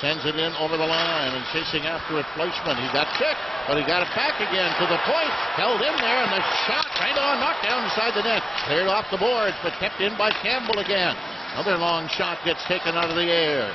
Sends it in over the line and chasing after it, Fleischmann. He got kicked, but he got it back again to the point. Held in there, and the shot right on, knocked down inside the net. Cleared off the boards, but kept in by Campbell again. Another long shot gets taken out of the air.